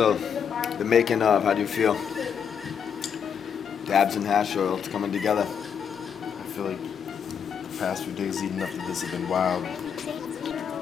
So, the making of, how do you feel? Dabs and hash oil, it's coming together. I feel like the past few days leading up to this have been wild.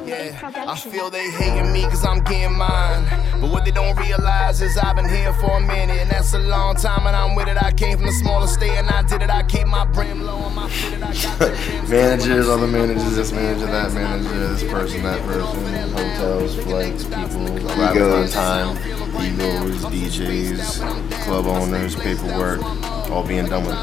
Yeah, I feel they hating me cause I'm getting mine. But what they don't realize is I've been here for a minute, and that's a long time, and I'm with it. I came from the smaller state, and I did it. I keep my brim low on my fitted. I got the managers, other managers, this manager, that manager, this person, that person, hotels, flights, people, arriving on Egos. time, egos, DJs, club owners, paperwork, all being done with a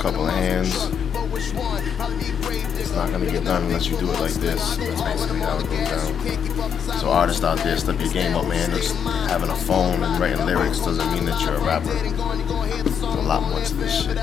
couple of hands. It's not gonna get done unless you do it like this. That's basically how it goes down. So artists out there, step your game up, man. Just having a phone and writing lyrics doesn't mean that you're a rapper. There's a lot more to this shit.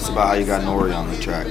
Us about how you got N.O.R.E on the track.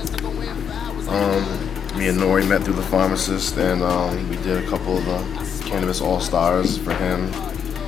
me and N.O.R.E met through the pharmacist, and um, we did a couple of the Cannabis All Stars for him,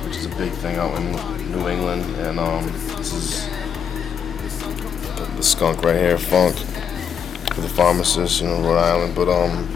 which is a big thing out in New England. And um, this is the, the skunk right here, Funk, for the pharmacist, you know, Rhode Island. But um,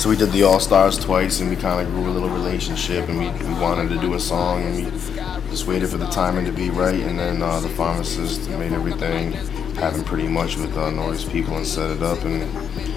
so we did the All Stars twice, and we kind of grew a little relationship, and we, we wanted to do a song, and we just waited for the timing to be right, and then uh, the pharmacist made everything happen pretty much with uh, N.O.R.E's people and set it up, and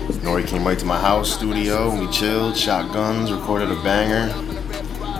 N.O.R.E came right to my house studio, and we chilled, shot guns, recorded a banger.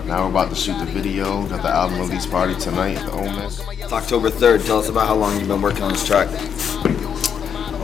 Now we're about to shoot the video. Got the album release party tonight at the Omis. It's October 3rd. Tell us about how long you've been working on this track.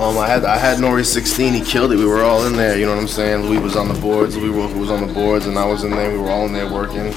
Um, I had I had N.O.R.E 16. He killed it. We were all in there. You know what I'm saying? Louis was on the boards. Louis was on the boards, and I was in there. We were all in there working.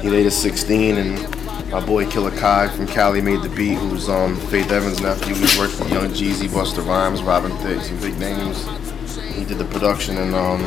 He laid us 16, and my boy Killer Kai from Cali made the beat. Who's um Faith Evans' nephew. He worked with Young Jeezy, Busta Rhymes, Robin Thicke, some big names. He did the production, and um,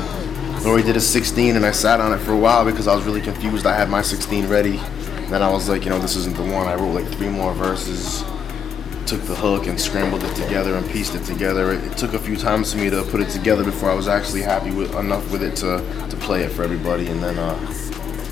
N.O.R.E did a 16, and I sat on it for a while because I was really confused. I had my 16 ready. Then I was like, you know, this isn't the one. I wrote like three more verses took the hook and scrambled it together and pieced it together. It, it took a few times for me to put it together before I was actually happy with enough with it to, to play it for everybody. And then uh,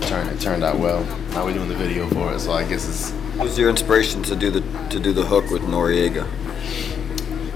turned it turned out well. Now we're doing the video for it, so I guess it's What was your inspiration to do the to do the hook with Noreaga?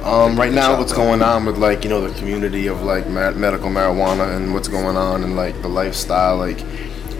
Um, right now, what's going on with like you know the community of like ma- medical marijuana and what's going on and like the lifestyle, like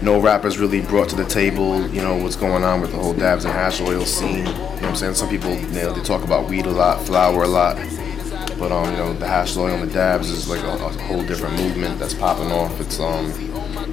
no rappers really brought to the table, you know what's going on with the whole dabs and hash oil scene. You know what I'm saying? Some people, you know, they talk about weed a lot, flower a lot, but um, you know, the hash oil and the dabs is like a, a whole different movement that's popping off. It's um,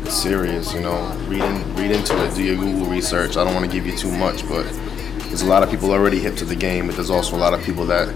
it's serious, you know. Read in, read into it, do your Google research. I don't want to give you too much, but there's a lot of people already hip to the game, but there's also a lot of people that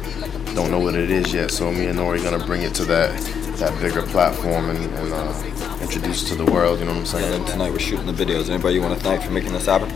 don't know what it is yet. So me and N.O.R.E gonna bring it to that that bigger platform and, and uh, introduce it to the world. You know what I'm saying? And then tonight we're shooting the videos. Anybody you want to thank for making this happen?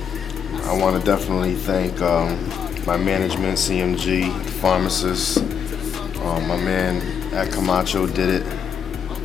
I want to definitely thank um, my management, CMG, pharmacist, um, my man at Camacho did it.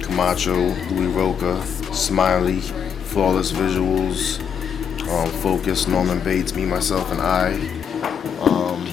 Camacho, Louis Roca, Smiley, Flawless Visuals, um, Phokus, Norman Bates, me, myself, and I. Um,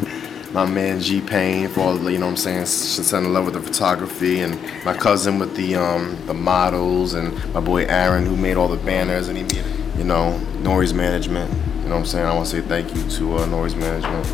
my man G Payne for all the, you know what I'm saying, sending love with the photography, and my cousin with the um, the models, and my boy Aaron who made all the banners, and he made, you know, N.O.R.E's management. You know what I'm saying? I want to say thank you to uh, N.O.R.E's management,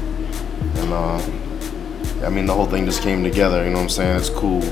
and uh, I mean the whole thing just came together. You know what I'm saying? It's cool.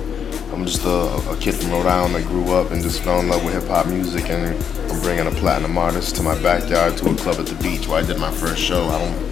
I'm just a, a kid from Rhode Island that grew up and just fell in love with hip hop music, and I'm bringing a platinum artist to my backyard to a club at the beach where I did my first show. I don't.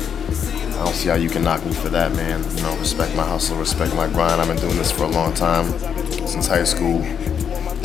I don't see how you can knock me for that, man. You know, respect my hustle, respect my grind. I've been doing this for a long time, since high school.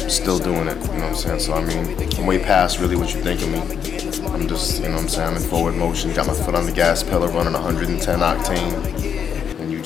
Still doing it, you know what I'm saying? So, I mean, I'm way past really what you think of me. I'm just, you know what I'm saying, I'm in forward motion, got my foot on the gas pedal, running 110 octane,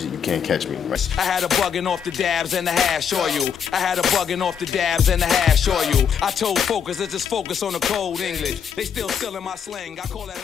you, you can't catch me, right? I had a bugging off the dabs and the hash oil. I had a bugging off the dabs and the hash oil. I told Phokus, let's just focus on the cold English. They still stealing my slang. I call that.